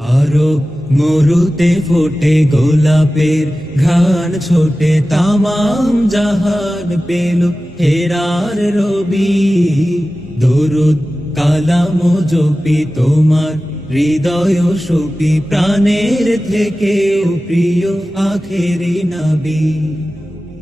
আরও মরুতে ফোটে গোলাপের ঘান ছোটে তামাম জাহান পেল হেরার রবি। দরুদ, কালাম জপি তোমার হৃদয় সুপি, প্রাণের থেকেও প্রিয় আখেরি নাবি।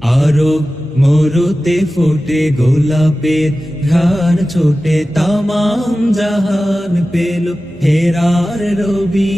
আরও মরুতে ফোটে গোলাপের ঘ্রাণ ছোটে তামাম জাহান পেল ফেরার রবি।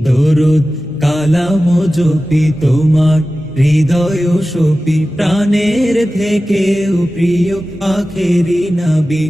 দরুদ, কালাম জপি তোমার, হৃদয় সপি প্রাণের থেকেও প্রিয় আখেরি নবী।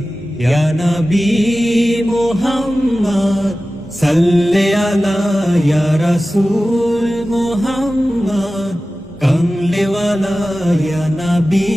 নবী মুহাম্মদ, সাল্লি আলা ইয়া রাসূল মুহাম্মদ। কমলেওয়ালা ইয়া নবী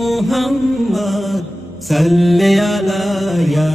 মুহাম্মদ সাল্লি আলা ইয়া